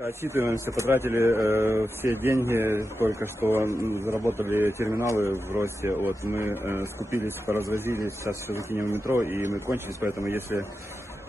Отчитываемся, потратили э, все деньги, только что заработали терминалы в росте. Вот мы э, скупились, поразвозили, сейчас еще закинем в метро, и мы кончились, поэтому если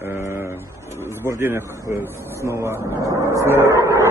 э, сбор денег э, снова... снова-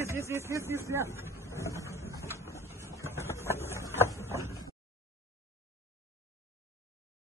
Вниз, вниз, вниз, вниз, вниз.